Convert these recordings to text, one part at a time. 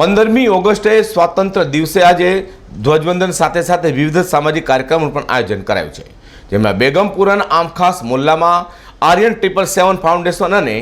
પંદરમી ઓગસ્ટે સ્વાતંત્ર્ય દિવસે આજે ધ્વજવંદન સાથે સાથે વિવિધ સામાજિક કાર્યક્રમનું પણ આયોજન કરાયું છે. જેમાં બેગમપુરાના આમખાસ મોલ્લામાં આર્યન ટ્રિપલ સેવન ફાઉન્ડેશન અને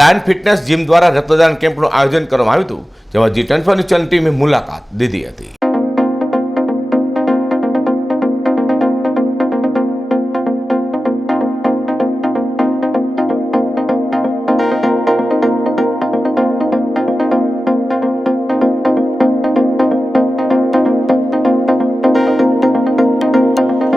લાયન ફિટનેસ જીમ દ્વારા રક્તદાન કેમ્પનું આયોજન કરવામાં આવ્યું હતું. જેમાં જી ટ્વેન્ટી ન્યૂઝ ટીમે મુલાકાત લીધી હતી.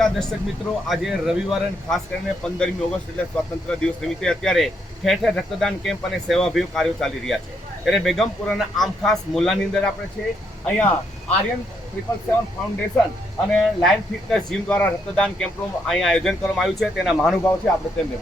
નમસ્કાર દર્શક મિત્રો. આજે રવિવાર અને ખાસ કરીને પંદરમી ઓગસ્ટ એટલે સ્વાતંત્ર્ય દિવસ નિમિત્તે અત્યારે ઠેર ઠેર રક્તદાન કેમ્પ અને સેવાભાવી કાર્યો ચાલી રહ્યા છે. ત્યારે બેગમપુરાના આમ ખાસ મુલ્લાની અંદર આપણે છે અહીંયા આર્યન ટ્રિપલ સેવન ફાઉન્ડેશન અને લાઇન ફિટનેસ જીમ દ્વારા રક્તદાન કેમ્પનું અહીંયા આયોજન કરવામાં આવ્યું છે. તેના મહાનુભાવ છે આપણે તેમને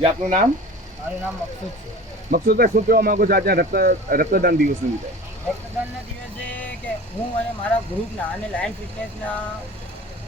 જે આપનું નામ? મારું નામ મકસૂદ છે. મકસુદભાઈ શું કહેવા માંગો છો આજે રક્ત રક્તદાન દિવસ નિમિત્તે? રક્તદાનના દિવસે કે હું અને મારા ગ્રુપના અને લાયન ફિટનેસના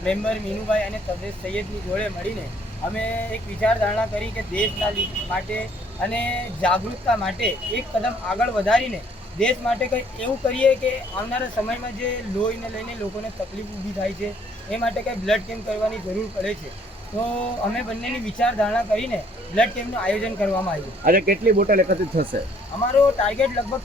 મેમ્બર મીનુભાઈ અને તબરેજ સૈયદની જોડે મળીને અમે એક વિચારધારણા કરી કે દેશના માટે અને જાગૃતતા માટે એક કદમ આગળ વધારીને દેશ માટે કંઈ એવું કરીએ કે આવનારા સમયમાં જે લોહીને લઈને લોકોને તકલીફ ઊભી થાય છે એ માટે કંઈ બ્લડ કેમ્પ કરવાની જરૂર પડે છે. તો અમે બંનેની વિચારધારણા કરીને બ્લડ કેમ્પનું આયોજન કરવામાં આવ્યું. આજે કેટલી બોટલ એકત્રિત થશે? અમારો ટાર્ગેટ લગભગ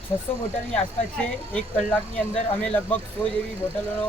છસો બોટલની આસપાસ છે. એક કલાકની અંદર અમે લગભગ સો જેવી બોટલોનો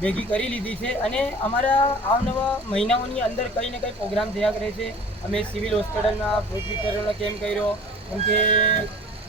ભેગી કરી લીધી છે અને અમારા આવનવા મહિનાઓની અંદર કંઈ ને કંઈ પ્રોગ્રામ થયા કરે છે. અમે સિવિલ હોસ્પિટલમાં ફૂડ વિતરણનો કેમ્પ કર્યો. કેમ કે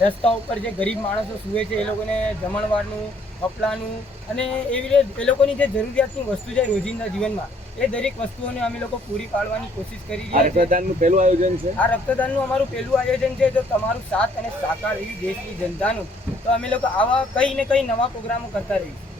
રસ્તા ઉપર જે ગરીબ માણસો સૂવે છે એ લોકોને જમણવારનું કપડાનું અને એવી રીતે એ લોકોની જે જરૂરિયાતની વસ્તુ છે રોજિંદા જીવનમાં એ દરેક વસ્તુઓને અમે લોકો પૂરી પાડવાની કોશિશ કરી રહ્યા રક્તદાનનું પહેલું આયોજન છે? આ રક્તદાનનું અમારું પહેલું આયોજન છે. જો તમારું સાથ અને સાકાર રહ્યું દેશની જનતાનું તો અમે લોકો આવા કંઈ ને કંઈ નવા પ્રોગ્રામો કરતા રહીશું.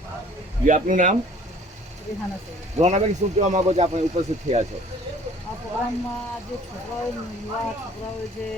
જે આપનું નામ? રોનાબેન શું કહેવા માંગો છો? આપણે ઉપસ્થિત થયા છો. આ પ્રોગ્રામમાં જે છોકરાઓ યુવા છોકરાઓ જે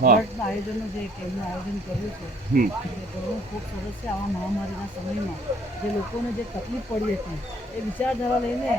હા. જે કેમ્પનું આયોજન કર્યું છે એ ઘણું ખૂબ સરસ છે. આવા મહામારીના સમયમાં જે લોકોને જે તકલીફ પડી હતી એ વિચારધારા લઈને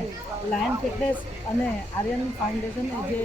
લાયન ફિટનેસ અને આર્યન ફાઉન્ડેશન જે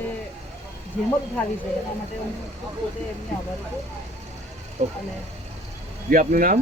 જેમત ઉઠાવી છે એના માટે હું પોતે એમને આભાર છું. અને જે આપનું નામ?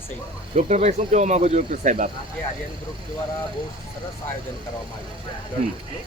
ડૉક્ટર સૈદ ડોક્ટર ભાઈ શું કહેવા માંગો છો ડોક્ટર સાહેબ આપ? આજે આર્યન ગ્રુપ દ્વારા બહુ સરસ આયોજન કરવામાં આવ્યું છે.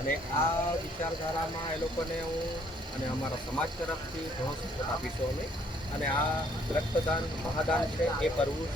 અને આ વિચારધારામાં એ લોકોને હું અને અમારા સમાજ તરફથી ઘણો સપોર્ટ આપીશું અમે. અને આ રક્તદાન મહાદાન છે એ કરવું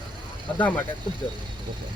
બધા માટે ખૂબ જરૂરી છે.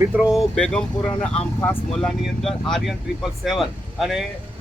મિત્રો બેગમપુરાના આમખાસ મોલ્લાની અંદર આર્યન ટ્રિપલ સેવન અને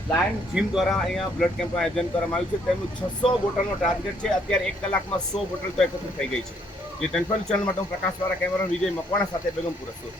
લાયન જીમ દ્વારા અહીંયા બ્લડ કેમ્પનું આયોજન કરવામાં આવ્યું છે. તેમનું છસો બોટલનો ટાર્ગેટ છે. અત્યારે એક કલાકમાં સો બોટલ તો એકત્રિત થઈ ગઈ છે. જે ટેન્શન ચેનલ માટે હું પ્રકાશ દ્વારા કેમેરા વિજય મકવાણા સાથે બેગમપુર છું